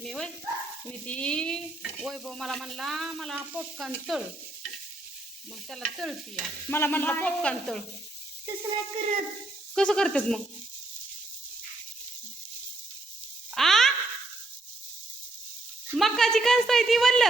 मी वय मी ती वैभव मला म्हणला मला पॉपकॉर्न तळ. मग त्याला तळती. मला म्हणला पॉपकॉर्न तळ. करत. कसं करतात मग? आ? मकाची कणस आहे ती वल्ल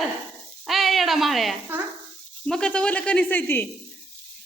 आय येडा माळ्या मकाचं वल्ल कणीस आहे ती.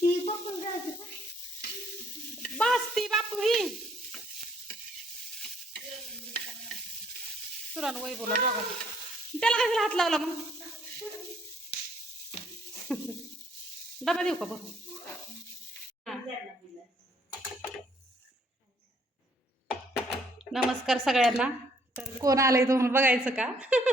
ती बघून राहते का? भाजती बापू ही. तुला न वैभवला दोघा त्याला कशाला हात लावला मग? डबा देऊ का बघ नमस्कार सगळ्यांना. तर कोण आलंय तुम्हाला बघायचं का?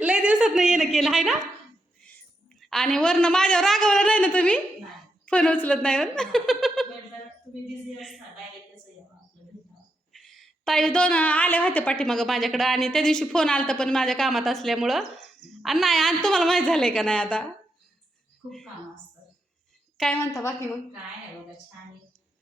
लय दिवसात नाही येणं केलं आहे ना? आणि वरनं माझ्यावर रागवलं नाही ना तुम्ही? फोन उचलत नाही वर ताई दोन आले होते पाठीमागं माझ्याकडं आणि त्या दिवशी फोन आलता पण माझ्या कामात असल्यामुळं. आणि नाही आणि तुम्हाला माहीत झालंय का नाही आता? काय म्हणता बाकी मग.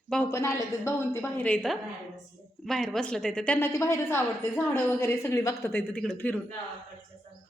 भाऊ पण आले तर भाऊन ती बाहेर येतं बाहेर बसले येतं त्यांना ती बाहेरच आवडते. झाडं वगैरे सगळी बघतात येतं तिकडे फिरून.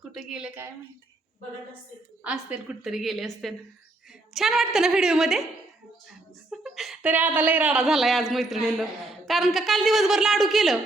कुठे गेले काय माहिती. असतील. कुठतरी गेले असतील. छान वाटतं ना व्हिडिओमध्ये. तरी आता लय राडा झालाय आज मैत्रिणींना. कारण का काल दिवसभर लाडू केलं.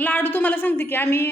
लाडू तुम्हाला सांगते की आम्ही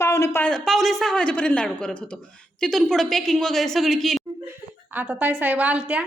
पावणे पा पावणे सहा वाजेपर्यंत लाडू करत होतो. तिथून पुढं पॅकिंग वगैरे सगळी केली. आता ताईसाहेब आलत्या.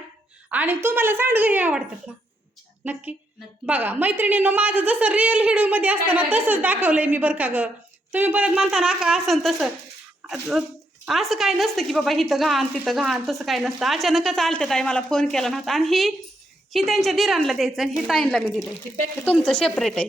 आणि तुम्हाला सांडगं हे आवडतात का नक्की. बघा मैत्रिणीनं माझं जसं रिअल व्हिडिओमध्ये असतं ना तसंच दाखवलंय मी बरं का ग. तुम्ही परत म्हणता ना का असं न तसं. असं काय नसतं की बाबा इथं घाण तिथं घाण तसं काय नसतं. अचानकच आलते ताई मला फोन केला नव्हता. आणि ही ही त्यांच्या दिरांना द्यायचं आणि हे ताईंला मी दिलंय. हे तुमचं सेपरेट आहे.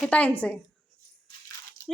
हे ताईंचं आहे.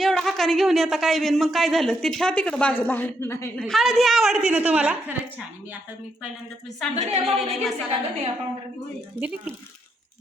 एवढं हक्काने घेऊन येता काय बिन मग काय झालं? ती ठेवा तिकडं बाजूला. हळद ही आवडते ना तुम्हाला? खरंच छान आहे. मी आता मी पहिल्यांदाच मी सांगितलेलं मसाला होय. दिली की?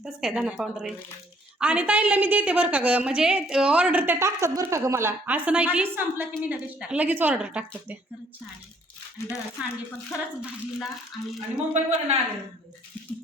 तसं काय धना पावडर आहे. आणि ताईंला मी देते बरं का ग. म्हणजे ऑर्डर त्या टाकतात बरं का ग मला. असं नाही की माझं संपलं की मी लगेच टाक लगेच ऑर्डर टाकतात ते खरंच छान आहे. आणि द- सांडगे पण खरंच भाजीला आणि आणि मुंबईवरून आले.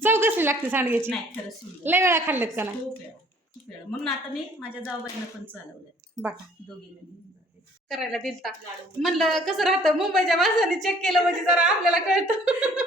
चव कसली लागते सांडग्याची. नाही खरंच सुंदर. लय वेळा खाल्लेत का नाही? खूप वेळ खूप वेळ. म्हणून आता मी माझ्या जाऊबाईनं पण चालवलं बघा. दोघींना घेऊन जाते. करायला दिलता. लाडू. म्हणलं कसं राहतं? मुंबईच्या माणसाने चेक केलं म्हणजे जरा आपल्याला कळतं.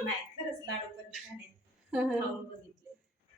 नाही खरंच लाडू पण छान आहेत. खाऊन बघितले.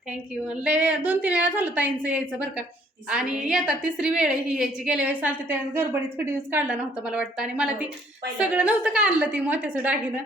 थँक्यू लय दोन तीन वेळा झालं ताईंचं यायचं बरं का. आणि येतात तिसरी वेळ आहे ही यायची. गेल्या वेळेस आलते त्या गडबडीत व्हिडिओज काढला नव्हता मला वाटतं. आणि मला ती पहिल्या सगळं नव्हतं का आणलं ती मोत्याचं डागीनं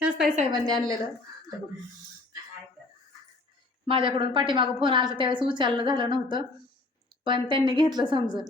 ह्याच ताई साहेबांनी आणलेलं. माझ्याकडून पाठीमागं फोन आला त्यावेळेस उचलणं झालं नव्हतं. पण त्यांनी घेतलं समजून.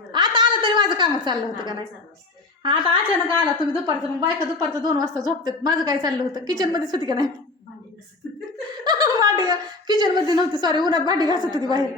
बरं. आता आलं तरी माझं कामच चाललं होतं का नाही. हा आता अचानक आला तुम्ही दुपारचं मग बायका दुपारचं दोन वाजता झोपतात. माझं काय चाललं होतं? किचन मध्येच होती का नाही? भांडी किचनमध्ये नव्हती सॉरी उन्हात भांडी घासत होती बाहेर.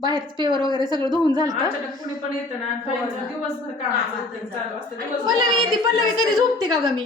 बाहेर पेवर वगैरे सगळं धुवून झालं कुणी पण येतं ना दिवसभर चालू असतं पल्लवी येते पल्लवी कधी झोपते का ग मी?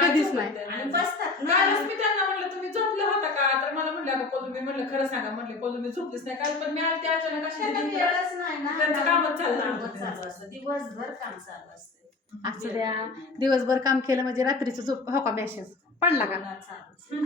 कधीच नाही. कालच मी त्यांना म्हणलं तुम्ही झोपले होता का? तर मला म्हणलं अगं पोलू मी म्हणलं खरं सांगा म्हणले पोलू मी झोपलीच नाही. काल पण मी आले ते अचानक अशी. त्यांचं कामच चालू कामच असतं. चालू असतं. दिवसभर काम चालू असते. असं द्या. दिवसभर काम केलं म्हणजे रात्रीचं झोप हो का मॅसेज पडला का?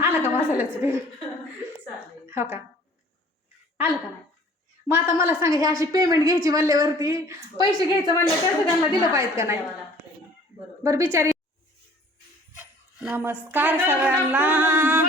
आलं का मसाल्याचं बिल? हो का? आलं का नाही? मग आता मला सांगा ही अशी पेमेंट घ्यायची म्हणल्यावरती पैसे घ्यायचं म्हणलं त्याचं त्यांना दिलं पाहिजे का नाही? बरं बिचारी. नमस्कार सगळ्यांना.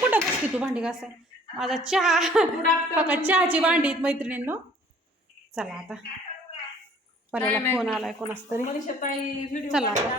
कुठं बसते तू भांडी घासाय? माझा चहा. हो का? चहाची भांडी मैत्रिणींनो. चला आता. नाही. फोन आलाय कोणाच तरी. चला आता.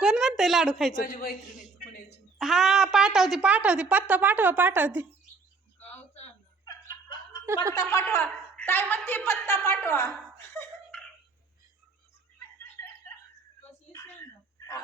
कोण म्हणतंय लाडू खायचं? माझी मैत्रिणी आहे पुण्याची. हा पाठवते पाठवते पत्ता पाठवा पाठवते. पत्ता पाठवा. काय म्हणते पत्ता पाठवा.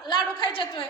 लाडू खायचे तुय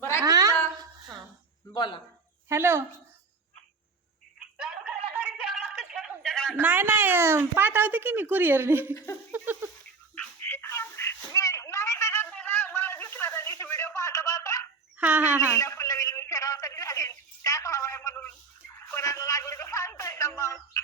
बरं. हा, बोला. हॅलो. नाही नाही अं, पाठवते की मी कुरिअरने? हा हा हा.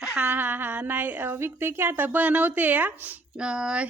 हा हा हा. नाही अं, विकते की आता. बनवते या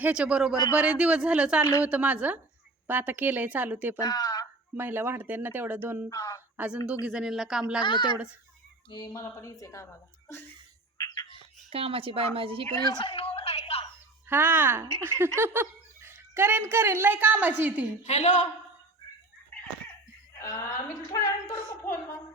ह्याच्या बरोबर बरेच दिवस झालं चाललं होतं माझं. पण आता केलंय चालू ते पण. महिला वाढते ना तेवढं दोन अजून दोघी जणींना काम लागलं तेवढंच. हे मला पण यायचंय कामाला. कामाची बाय माझी ही पण यायची. हा. करेन करेन. लय कामाची ती. हॅलो? मी थोड्या करू का फोन मग.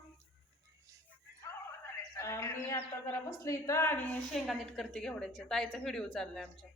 अं, मी आता जरा बसले इथं आणि शेंगा नीट करते घेवड्याच्या ताईचा व्हिडिओ चाललाय आमच्या.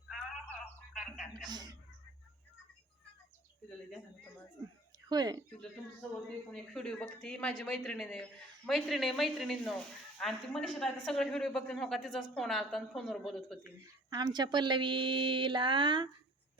होतं माझं. होय. तिथं तुमच्यासोबत पण एक व्हिडिओ बघते. माझी मैत्रिणीने मैत्रिणी मैत्रिणींनो. आणि ती मनीषा आता सगळे व्हिडिओ बघते. हो का तिचाच फोन आला आणि फोनवर बोलत होती. आमच्या पल्लवीला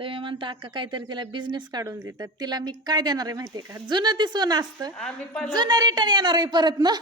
तुम्ही म्हणता अक्का काहीतरी तिला बिझनेस काढून देतात. तिला मी काय देणार आहे माहितीये का? जुनं ती सोनं असतं. आम्ही पण जुनं रिटर्न येणार आहे परत ना.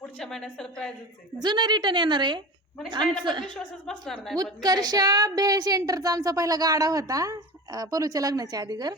पुढच्या महिन्यात सरप्राईजच आहे. जुनं रिटर्न येणार आहे. मनीषाला आमचं पण विश्वासच बसणार नाही पण मी काय उत्कर्ष भेळ सेंटरचा आमचा पहिला गाडा होता अं, पलूच्या लग्नाच्या अगोदर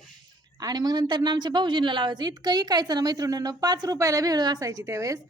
आणि मग नंतर ना आमच्या भाऊजींना लावायचं. इतकं इकायचं ना मैत्रिणींना पाच रुपयाला भेळ असायची त्यावेळेस.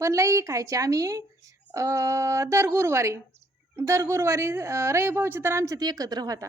पण लई इकायची आम्ही अं, दर गुरुवारी. दर गुरुवारी अं, रवी भाऊची तर आमच्यात एकत्र होता.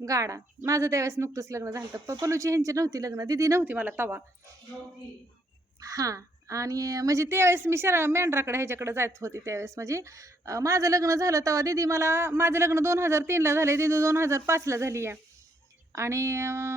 गाडा. माझं त्यावेळेस नुकतंच लग्न झालं तर पलूची ह्यांची नव्हती लग्न. दिदी नव्हती मला तवा. हां. आणि म्हणजे त्यावेळेस मी शरा मेंढराकडे ह्याच्याकडे जात होते त्यावेळेस. म्हणजे माझं लग्न झालं तेव्हा दिदी मला माझं लग्न दोन हजार तीनला झाले दिदी दोन हजार पाचला झाली आहे. आणि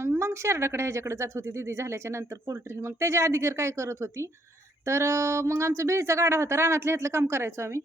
मग शेरडाकडे ह्याच्याकडे जात होती दिदी. झाल्याच्यानंतर पोल्ट्री. मग त्याच्या आधीगर काय करत होती? तर मग आमचं भेळीचा गाडा होता. रानातलं ह्यातलं काम करायचो आम्ही.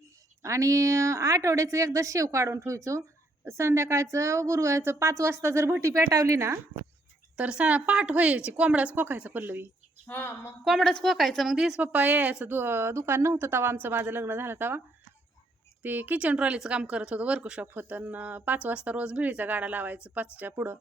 आणि आठवड्याचं एकदा शेव काढून ठेवायचो. संध्याकाळचं गुरुवारचं पाच वाजता जर भटी पेटावली ना तर सा पाठ व्हायची. कोंबडाच खोकायचा पल्लवी हा मग? कोंबडाच खोकायचं. मग दिस पप्पा यायचं. दु दुकान नव्हतं तेव्हा आमचं माझं लग्न झालं तेव्हा. ते किचन ट्रॉलीचं काम करत होतं. वर्कशॉप होतं. आणि पाच वाजता रोज भिळीचा गाडा लावायचं पाचच्या पुढं.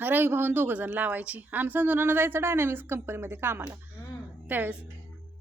रवी भाऊन दोघं जण लावायची. आणि संजुनानं जायचं डायनामिक्स कंपनीमध्ये कामाला. हम्म. त्यावेळेस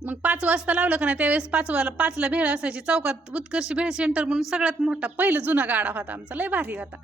मग पाच वाजता लावलं का नाही त्यावेळेस पाच वाला पाचला भेळ असायची चौकात उत्कर्ष भेळ सेंटर म्हणून सगळ्यात मोठा पहिलं जुना गाडा होता आमचा लय भारी होता.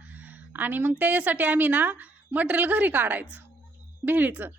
आणि मग त्याच्यासाठी आम्ही ना मटेरियल घरी काढायचं भेळीचं.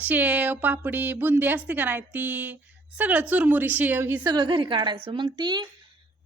शेव पापडी बुंदी असते का नाही ती सगळं चुरमुरी शेव ही सगळं घरी काढायचो. मग ती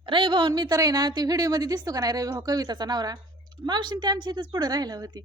रविभाऊन मी तर आहे ना ती व्हिडिओमध्ये दिसतो का नाही रविभाऊ कविताचा नवरा मावशीन ते आमच्या इथंच पुढे राहिला होती.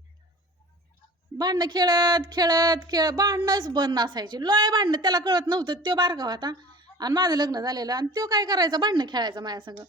भांडणं खेळत खेळत खेळ भांडणंच बंद नसायची लय भांडणं त्याला कळत नव्हतं तो बारगाव होता. आणि माझं लग्न झालेलं आणि तो काय करायचा? भांडणं खेळायचं माझ्या संग.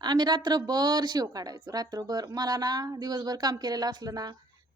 आम्ही रात्रभर शिव काढायचो. रात्रभर मला ना दिवसभर काम केलेलं असलं ना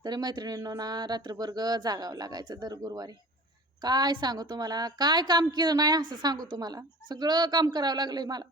तरी मैत्रिणींनो ना रात्रभर ग जागावं लागायचं दर गुरुवारी. काय सांगू तुम्हाला? काय काम केलं नाही असं सांगू तुम्हाला. सगळं काम करावं लागलंय मला.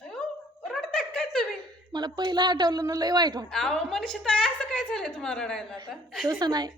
अयो, काय तुम्ही? मला पहिलं आठवलं ना लय वाईट वाटतं. अहो मनीषा ताई असं काय झालंय तुम्हाला रडायला आता? तसं नाही.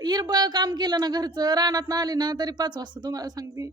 इरबळ काम केलं ना घरचं रानात ना आली ना तरी पाच वाजता तुम्हाला सांगते.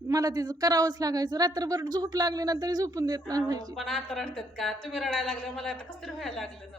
मला तिचं करावंच लागायचं. रात्रभर झोप लागली ना तरी झोपून देत अहो, नसायची पण आता रडतात का? तुम्ही रडायला लागले मला आता कसं तरी व्हायला लागलं ना.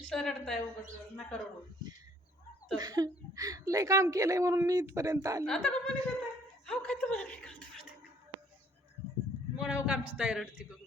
कशाला रडताय उगाच नका रडू. तर लय काम केलंय म्हणून मी इथपर्यंत आली. आता का मनीषा ताई? हो काय तुम्हाला काय कळतं? का आमची ताई रडती बघू.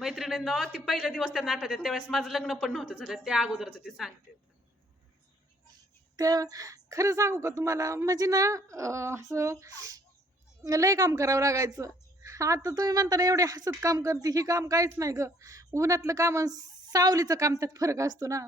मैत्रिणींनो ती पहिल्या दिवस त्यांना आठवतात त्यावेळेस माझं लग्न पण नव्हतं झालं त्या अगोदरच ते सांगते. ते खरं सांगू का तुम्हाला? म्हणजे ना असं लय काम करावं लागायचं. आता तुम्ही म्हणता ना एवढे हसत काम करते ही काम काहीच नाही ग. उन्हातलं काम सावलीचं काम त्यात फरक असतो ना.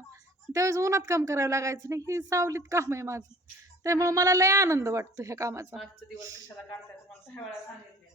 त्यावेळेस उन्हात काम करावं लागायचं नाही हे सावलीत काम आहे माझं. त्यामुळे मला लय आनंद वाटतो ह्या कामाचा.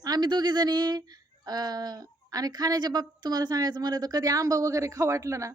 आम्ही दोघी जणी अं, आणि खाण्याच्या बाबतीत तुम्हाला सांगायचं मला तर कधी आंबा वगैरे खाऊ वाटलं ना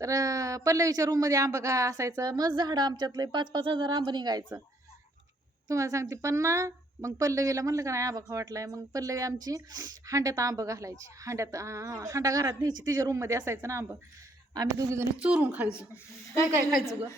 तर पल्लवीच्या रूममध्ये आंबा का असायचं. मस्त झाडं आमच्यातलं पाच पाच हजार आंबा निघायचं. तुम्हाला सांगते पण ना मग पल्लवीला म्हणलं का नाही आंबा खाऊ वाटलाय. मग पल्लवी आमची हांड्यात आंबा घालायची. हांड्यात हांडा घरात न्यायची. तिच्या रूममध्ये असायचं ना आंबा. आम्ही दोघी जणी चोरून खायचो. काय काय खायचो ग?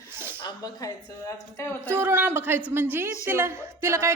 आंबा खायचं. चोरून आंबा खायचं. म्हणजे तिला तिला काय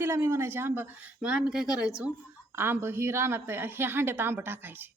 तिला मी म्हणायचे आंबा मग आम्ही काय करायचो? आंब ही रानात हे हांड्यात आंबा टाकायचे.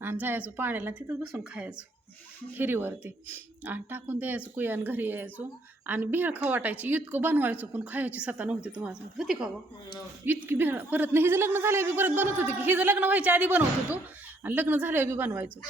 आणि जायचो पाण्याला तिथंच बसून खायचो हिरीवरती आणि टाकून द्यायचो कुयान घरी यायचो. आणि भेळ खवाटायची इतकं बनवायचो पण खायची सत्ता नव्हती तुम्हाला. होती का. इतकी भेळ परत नाही हिचं लग्न झाल्यावर बी परत बनवत होती की? हिचं लग्न व्हायच्या आधी बनवत होतो. आणि लग्न झाल्यावर बी बनवायचो.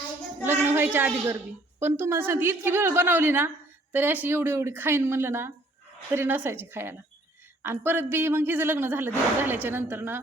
लग्न व्हायच्या आधी गरबी पण तुम्हाला सांगते इतकी भेळ बनवली ना तरी अशी एवढी एवढी खाईन म्हणलं ना तरी नसायची खायला. आणि परत बी मग हिचं लग्न झालं झाल्याच्यानंतर ना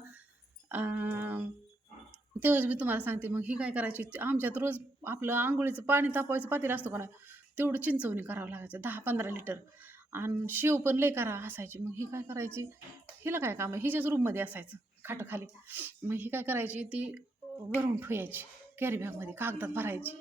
तेव्हाच मी तुम्हाला सांगते मग ही काय करायची? आमच्यात रोज आपलं आंघोळीचं पाणी तापवायचं पातेलं असतं का नाही तेवढं चिंचवणी करावं लागायचं दहा पंधरा लिटर. आणि शेव पण लय करा असायची. मग ही काय करायची? हिला काय काम आहे? हिच्याच रूममध्ये असायचं खाटं खाली मग ही काय करायची? ती भरून ठेवायची कॅरी बॅगमध्ये कागदात भरायची.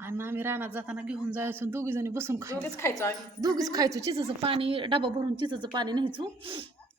आणि आम्ही रानात जाताना घेऊन जायचो दोघी जणी बसून खायचो. दोघेच खायचो आम्ही. दोघीच खायचो. चिचचं पाणी डबा भरून चिचचं पाणी न्यायचो.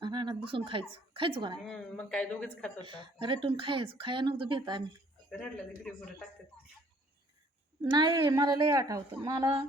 रानात बसून खायचो. खायचो का नाही? हम्म, मग काय दोघेच खात होता. रटून खायचो. खाया नव्हतं भेट आम्ही. रडलं टाकतात. नाही मला लय आठवतं. मला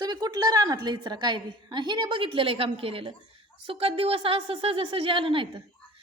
तुम्ही कुठलं रानातलं इचरा काय बी? आणि हिने बघितलेलं आहे काम केलेलं. सुखात दिवस असं सहजासहजी आलं नाही तर.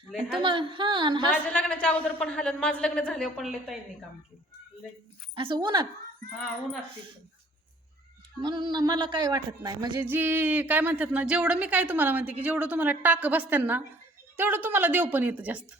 लय आणि हाल- तुम्हाला हा आणि हा- माझ्या लग्नाच्या अगोदर पण हालत माझं लग्न झाल्यावर पण लय ताईंनी काम केलं. लय. असं उन्हात? हा पण म्हणून मला काय वाटत नाही. म्हणजे जी काय म्हणतात ना जेवढं मी काय तुम्हाला म्हणते की जेवढं तुम्हाला टाक बसते ना तेवढं तुम्हाला देव पण येतं जास्त.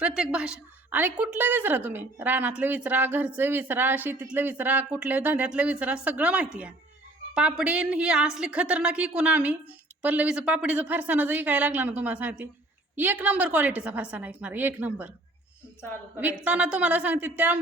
प्रत्येक भाषा. आणि कुठलं विचारा तुम्ही? रानातलं विचारा घरचं विचारा शेतीतलं विचारा कुठल्या धंद्यातलं विचारा सगळं माहिती आहे. पापडीन ही असली खतरनाक इकून आम्ही पल्लवीचं पापडीचं फरसाणं जर इकायला लागला ना तुम्हाला सांगते. एक नंबर क्वालिटीचा फरसाणा ऐकणार एक नंबर. विकताना तुम्हाला सांगते त्या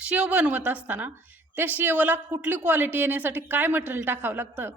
शेव बनवत असताना त्या शेवला कुठली क्वालिटी येण्यासाठी काय मटेरियल टाकावं लागतं?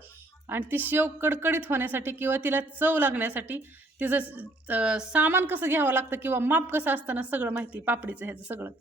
आणि ती शेव कडकडीत होण्यासाठी किंवा तिला चव लागण्यासाठी तिचं सामान कसं घ्यावं लागतं किंवा माप कसं असतं ना सगळं माहिती पापडीचं ह्याचं सगळं.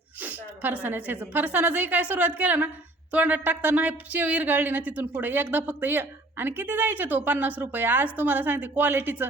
फरसाण्याचं ह्याचं. फरसाणाचंही फरसाणा जरी काय सुरुवात केला ना तोंडात टाकताना हे शेव इरगाळली ना तिथून पुढे. एकदा फक्त ये. आणि किती जायचे तो? पन्नास रुपये. आज तुम्हाला सांगते क्वालिटीचं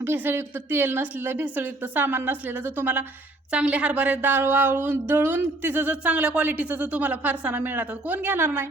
भेसळयुक्त तेल नसलेलं भेसळयुक्त सामान नसलेलं जर तुम्हाला चांगले हरभरे डाळ वाळून दळून तिचं जर चांगल्या क्वालिटीचं जर तुम्हाला फारसाना मिळाला तर कोण घेणार नाही?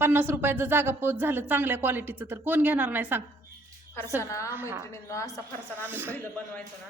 पन्नास रुपयात जर जागा पोच झालं चांगल्या क्वालिटीचं तर कोण घेणार नाही सांग. फरसाणा मैत्रिणींनो असा फरसाणा आम्ही पहिलं बनवायचो ना.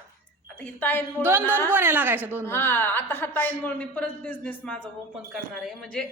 आता ही ताईंमुळे दोन दोन गोण्या लागायच्या दोन हा दोन आता हा ताईंमुळे मी परत बिझनेस माझा ओपन करणार आहे. म्हणजे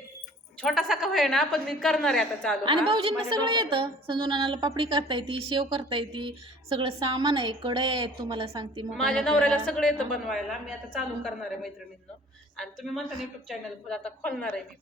छोटासा का होईना पण मी करणार आहे आता चालू आणि हा. भाऊजींना माझ्या सगळं डोक्यात- येतं संजूनानाला पापडी करता येते शेव करता येते सगळं सामान आहे कडे आहे तुम्हाला सांगते माझ्या. नवऱ्याला सगळं येतं बनवायला मी आता चालू करणार आहे मैत्रिणींनो आणि तुम्ही म्हणता युट्यूब चॅनल खोल आता खोलणार आहे मी.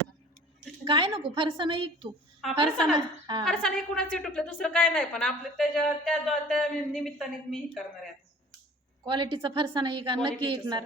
काय नको फारसाना एक तू हा, फरसाणा फरसाणा हा. फरसाण हे कुणाच युट्यूबला दुसरं काय नाही पण आपलं त्याच्या त्या त्या निमित्ताने मी हे करणार आहे आता. क्वालिटीचा फरसाना एक नक्की Quality चं ऐकणार.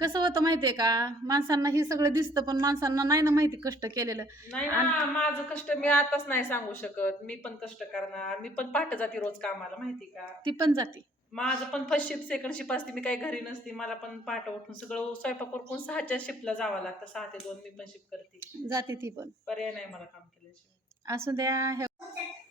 कसं होतं माहितीये का? माणसांना हे सगळं दिसतं पण माणसांना नाही ना माहिती कष्ट केलेलं. नाही ना माझं कष्ट मी आताच नाही सांगू शकत. मी पण कष्ट करणार. मी पण पहाटे जाते रोज कामाला माहिती का? ती पण जाते. माझं पण फर्स्ट शिफ्ट सेकंड शिफ्ट असते. मी काही घरी नसते. मला पण पहाटे उठून सगळं स्वयंपाक करून सहाच्या शिफ्टला जावं लागतं. सहा ते दोन मी पण शिफ्ट करते. जाते ती पण. पर्याय नाही मला काम केल्याशिवाय. असू द्या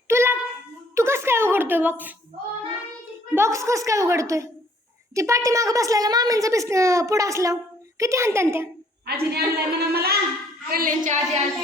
तुला तू कस काय उघडतोय बॉक्स बॉक्स कस काय उघडतोय? ती पाठीमागं बसलेल्या मामींचा बिस पुढं असल्यावर किती हाणत्यान त्या? आजीने आणलाय म्हणा मला. कल्याणची आजी आली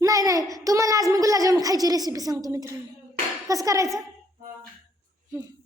नाही नाही. तुम्हाला आज मी गुलाबजामुन खायची रेसिपी सांगतो मित्रांनो. कसं करायचं?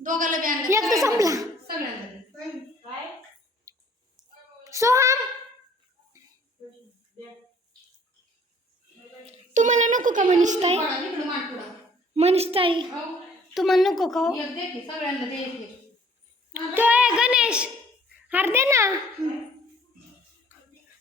दोघाला बी आणलं. एक तर संपला. सगळ्यांना सोहम! तुम्हाला नको का मनीष ताई? इकडं माठ पुढं. मनीष ताई हो. तुम्हाला नको का हो? एक दे की, सगळ्यांना दे एक एक. तो आहे गणेश अरे दे ना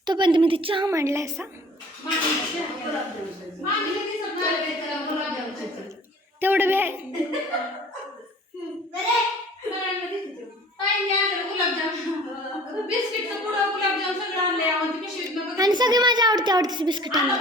तोपर्यंत मी ते चहा मांडलाय असा मामीला त्याला गुलाबजामुनचं. तेवढं बी आहे सगळ्यांना दिसतं. ताईंनी आणलेलं गुलाबजाम. बिस्किटचं पुडं, गुलाबजाम सगळं आणलंय. अहो, ती पिशवीतनं बघितलं. आणि सगळे माझ्या आवडते आवडतीचे बिस्किट मंडईला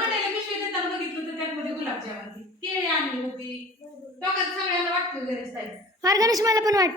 डोक्यात सगळ्यांना वाटतं गरज ताई. अरे गणेश मला पण वाट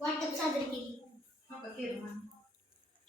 वाटप सादर केली हो का, केलं म्हणा.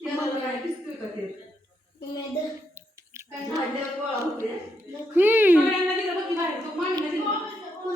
केलं काय दिसतोय का ते? काय झालं, गोळा होतोय. हम्म सगळ्यांना दिलं बघ की बाहेर. तो मामीला दिलं.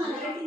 सगळ्यांना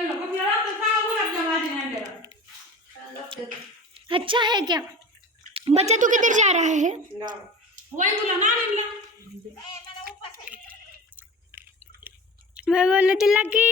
दिलं. बघ, याला आपलं सहा गुलाबजाम आजीने आणलेला. अच्छा है क्या बच्चा तू किधर जा रहा है तुला नानीला. मैं बोलले तिला की.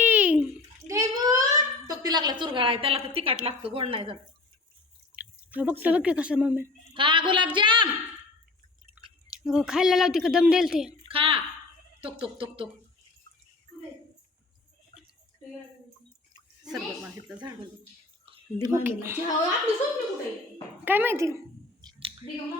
तो ती लागला चुरगाळा आहे त्याला तर तिखट लागतं गोड नाही जात बघतो बघ की कसं मम्मी. खा गुलाबजाम! हो खायला लावते का? दम देईल ते. खा. तुक तुक तुक तुक. दे मम्मीला. आपली कुठे? आहे? काय माहिती.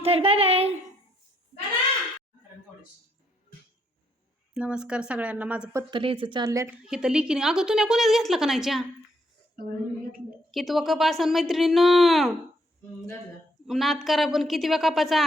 तर बाय बाय. नमस्कार सगळ्यांना माझं पत्त लिहायचं चालल्यात इथं लिखीने अगं तुम्ही कोणीच घेतला का नाही चहा? किती वा कप असन मैत्रिणीनं? नात करा पण किती वा कपाचा.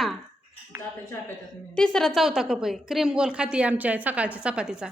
तिसरा चौथा कप आहे. क्रीम गोल खाती आमच्या सकाळची चपातीचा.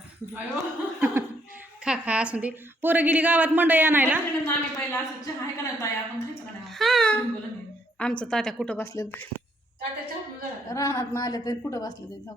खा खा असून ती पोरं गेली गावात मंडई आणायला. नाही नाही हा नाही. आमचं तात्या कुठं बसले? रानात ना आले तरी कुठं बसले ते जाऊ.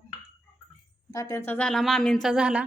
तात्यांचा झाला मामींचा झाला.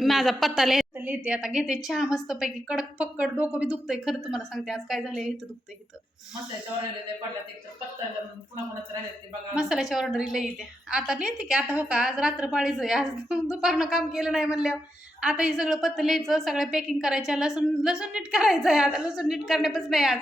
माझा पत्ता लिहायचा लिहिते आता घेते चहा मस्तपैकी कडक पक्कड डोकं बी दुखतंय खरं तुम्हाला सांगते आज काय झालंय इथं दुखतंय इथं. मसाल्याच्या ऑर्डर ते पडल्या ते तर पत्ता पुन्हा कोणाचं राहिले ते बघा. मसाल्याची ऑर्डर लई येते आता लिहिते की आता हो का आज रात्र पाळीचं आहे आज दुपारनं काम केलं नाही म्हणल्यावर. आता हे सगळं पत्तं लिहायचं सगळं पॅकिंग करायच्या लसूण लसूण नीट करायचं आहे आता लसूण नीट करण्यापासून नाही आज.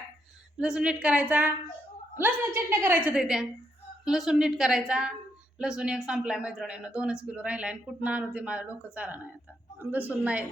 लसूण नीट करायचा लसूण चटण्या करायच्या ते त्या. लसूण नीट करायचा. लसूण एक संपलाय मैत्रिणीनं दोनच किलो राहिला आणि कुठं आणू ते माझं डोकं चाला नाही आता. लसूण नाही.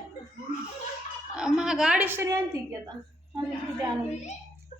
महाग अडीचशे आणते की आता. किती आणू?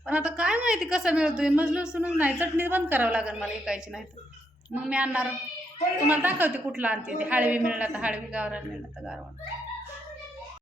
पण आता काय माहिती कसं मिळतोय? मग लसूणच नाही चटणी बंद करावं लागेल मला ऐकायची नाही तर. मग मी आणणार. तुम्हाला दाखवते कुठला आणते ते. हाळवी मिळणार तर हाळवी गावरान मिळणार तर गावरान